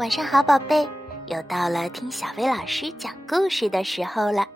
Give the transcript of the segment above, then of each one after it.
晚上好，宝贝，又到了听小薇老师讲故事的时候了。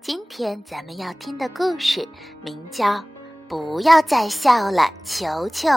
今天咱们要听的故事名叫《不要再笑了，球球》。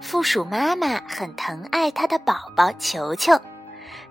负鼠妈妈很疼爱她的宝宝球球，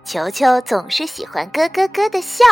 球球总是喜欢咯咯咯的笑。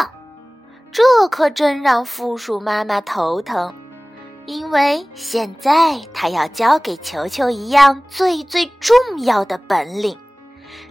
这可真让负鼠妈妈头疼，因为现在她要教给球球一样最最重要的本领，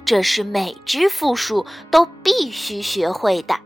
这是每只负鼠都必须学会的。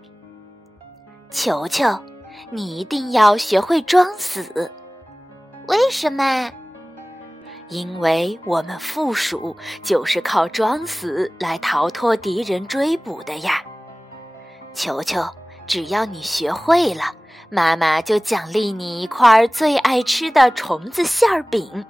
球球，你一定要学会装死。为什么？因为我们负鼠就是靠装死来逃脱敌人追捕的呀，球球。只要你学会了，妈妈就奖励你一块最爱吃的虫子馅儿饼。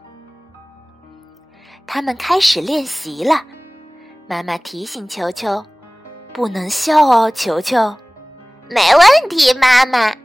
他们开始练习了，妈妈提醒球球：“不能笑哦，球球。”“没问题，妈妈。”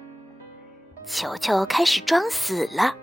球球开始装死了，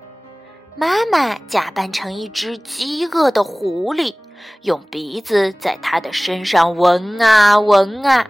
妈妈假扮成一只饥饿的狐狸，用鼻子在他的身上闻啊闻啊。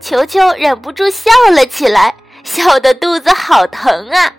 球球忍不住笑了起来，笑得肚子好疼啊！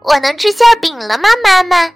我能吃馅饼了吗，妈妈？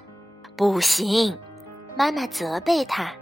不行，妈妈责备他。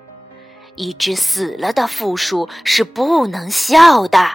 一只死了的负鼠是不能笑的。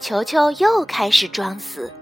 球球又开始装死，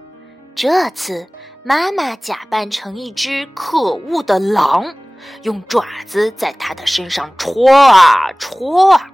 这次妈妈假扮成一只可恶的狼，用爪子在他的身上戳啊戳啊。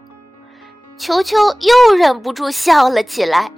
球球又忍不住笑了起来，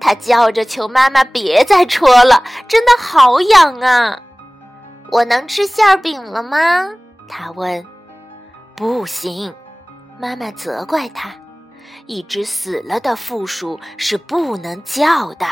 他叫着求妈妈别再戳了，真的好痒啊！我能吃馅饼了吗？他问。不行，妈妈责怪他。一只死了的负鼠是不能叫的。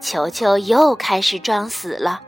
球球又开始装死了，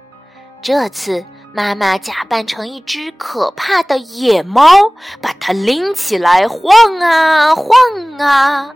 这次。妈妈假扮成一只可怕的野猫，把它拎起来晃啊晃啊。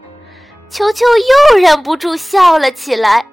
球球又忍不住笑了起来，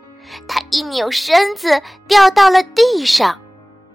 他一扭身子掉到了地上。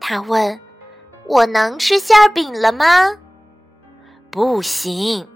他问：“我能吃馅饼了吗？”“不行。”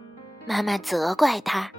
妈妈责怪他：“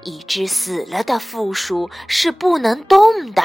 一只死了的负鼠是不能动的。”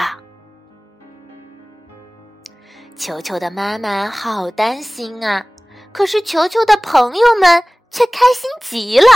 球球的妈妈好担心啊，可是球球的朋友们却开心极了。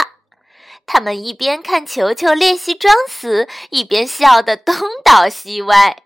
他们一边看球球练习装死，一边笑得东倒西歪。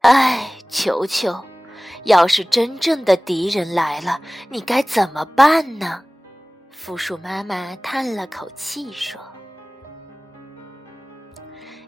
哎，球球，要是真正的敌人来了，你该怎么办呢？负鼠妈妈叹了口气说：“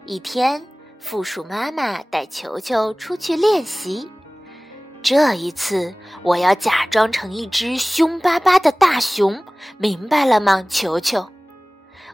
一天，负鼠妈妈带球球出去练习。”这一次，我要假装成一只凶巴巴的大熊，明白了吗，球球？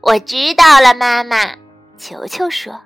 我知道了，妈妈。球球说。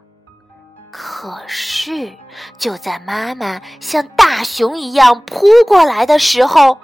可是，就在妈妈像大熊一样扑过来的时候，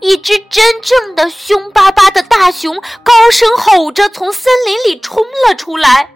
一只真正的凶巴巴的大熊高声吼着从森林里冲了出来。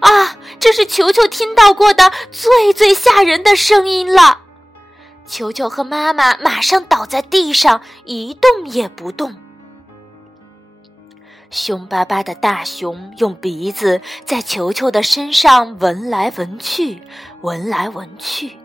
啊，这是球球听到过的最最吓人的声音了。球球和妈妈马上倒在地上，一动也不动。凶巴巴的大熊用鼻子在球球的身上闻来闻去，闻来闻去。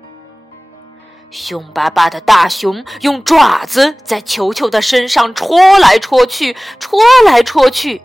凶巴巴的大熊用爪子在球球的身上戳来戳去，戳来戳去。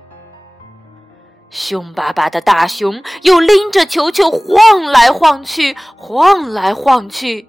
凶巴巴的大熊又拎着球球晃来晃去，晃来晃去。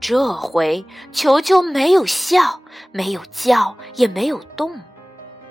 这回球球没有笑，没有叫，也没有动。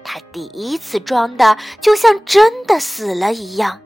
他第一次装的就像真的死了一样，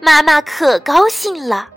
妈妈可高兴了。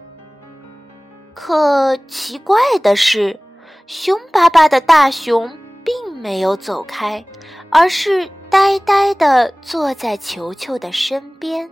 可奇怪的是，凶巴巴的大熊并没有走开，而是呆呆的坐在球球的身边。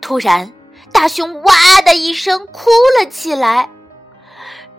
突然，大熊哇的一声哭了起来。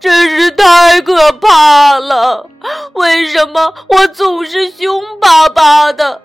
真是太可怕了！为什么我总是凶巴巴的？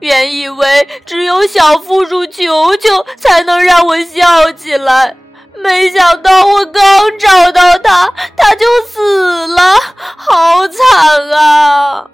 原以为只有小负鼠球球才能让我笑起来，没想到我刚找到它，它就死了，好惨啊！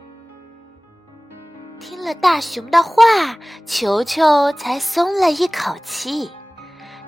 听了大熊的话，球球才松了一口气。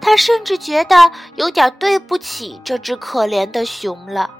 他甚至觉得有点对不起这只可怜的熊了。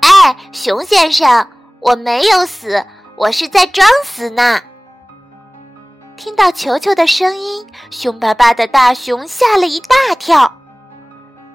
哎，熊先生，我没有死，我是在装死呢。听到球球的声音，凶巴巴的大熊吓了一大跳。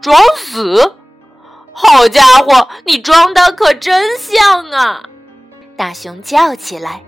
装死？好家伙，你装的可真像啊！大熊叫起来。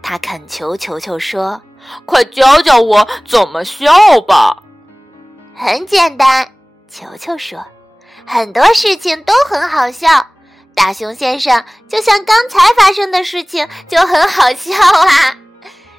他恳求球球说：“快教教我怎么笑吧。”很简单，球球说：“很多事情都很好笑。”大熊先生，就像刚才发生的事情就很好笑啊！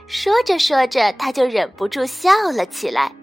说着说着，他就忍不住笑了起来。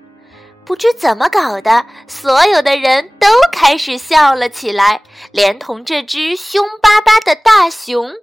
不知怎么搞的，所有的人都开始笑了起来，连同这只凶巴巴的大熊。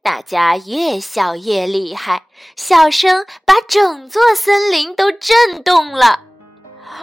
大家越笑越厉害，笑声把整座森林都震动了。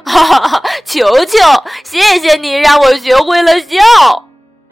哈哈，球球，谢谢你让我学会了笑。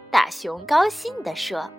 大熊高兴地说：“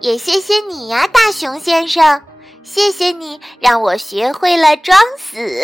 也谢谢你呀，大熊先生，谢谢你让我学会了装死。”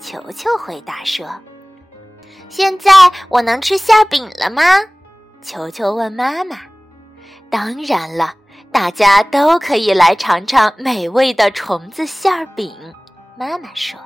球球回答说：“现在我能吃馅饼了吗？”球球问妈妈。“当然了，大家都可以来尝尝美味的虫子馅饼。”妈妈说：“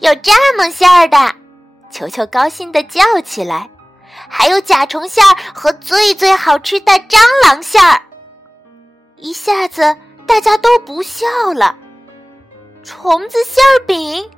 有蚱蜢馅儿的！”球球高兴地叫起来。还有甲虫馅儿和最最好吃的蟑螂馅儿，一下子大家都不笑了。虫子馅儿饼，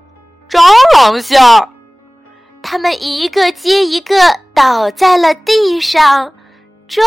蟑螂馅儿，他们一个接一个倒在了地上，装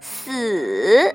死。